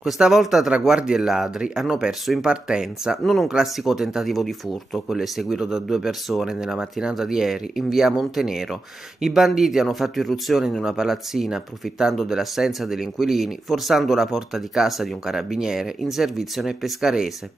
Questa volta tra guardie e ladri hanno perso in partenza non un classico tentativo di furto, quello eseguito da due persone nella mattinata di ieri in via Montenero. I banditi hanno fatto irruzione in una palazzina approfittando dell'assenza degli inquilini, forzando la porta di casa di un carabiniere in servizio nel Pescarese.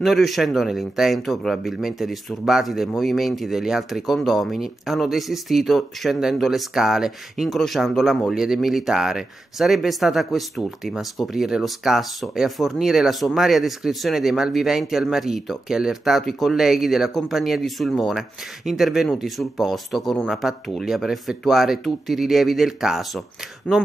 Non riuscendo nell'intento, probabilmente disturbati dai movimenti degli altri condomini, hanno desistito scendendo le scale, incrociando la moglie del militare. Sarebbe stata quest'ultima a scoprire lo scasso e a fornire la sommaria descrizione dei malviventi al marito, che ha allertato i colleghi della compagnia di Sulmona, intervenuti sul posto con una pattuglia per effettuare tutti i rilievi del caso. Non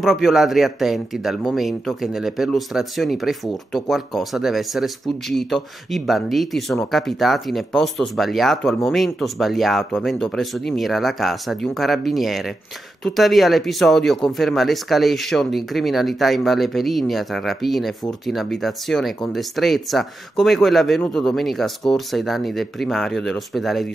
proprio ladri attenti, dal momento che nelle perlustrazioni prefurto qualcosa deve essere sfuggito. I banditi sono capitati nel posto sbagliato al momento sbagliato, avendo preso di mira la casa di un carabiniere. Tuttavia l'episodio conferma l'escalation di criminalità in Valle Peligna tra rapine rapine, furti in abitazione con destrezza, come quello avvenuto domenica scorsa ai danni del primario dell'ospedale di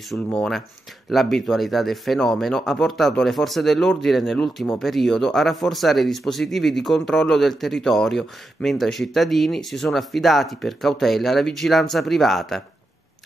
Sulmona. L'abitualità del fenomeno ha portato le forze dell'ordine nell'ultimo periodo a rafforzare i dispositivi di controllo del territorio, mentre i cittadini si sono affidati per cautela alla vigilanza privata.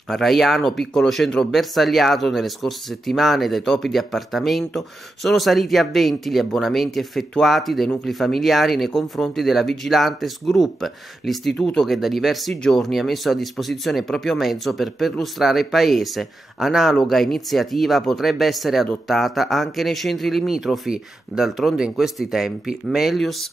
A Raiano, piccolo centro bersagliato nelle scorse settimane dai topi di appartamento, sono saliti a 20 gli abbonamenti effettuati dai nuclei familiari nei confronti della Vigilantes Group, l'istituto che da diversi giorni ha messo a disposizione proprio mezzo per perlustrare il paese. Analoga iniziativa potrebbe essere adottata anche nei centri limitrofi, d'altronde in questi tempi melius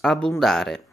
abundare.